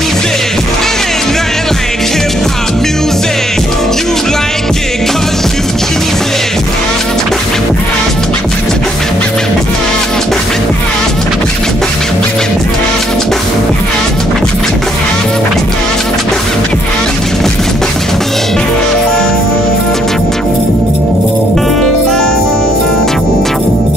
losing